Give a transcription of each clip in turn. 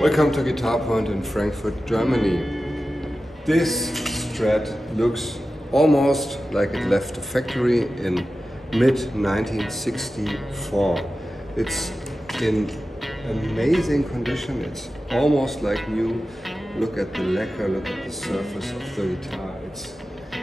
Welcome to Guitar Point in Frankfurt, Germany. This Strat looks almost like it left the factory in mid 1964. It's in amazing condition, it's almost like new. Look at the lacquer, look at the surface of the guitar. It's,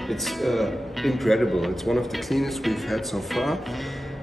it's uh, incredible. It's one of the cleanest we've had so far.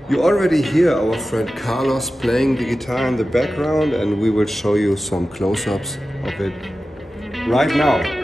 You already hear our friend Carlos playing the guitar in the background and we will show you some close-ups of it right now.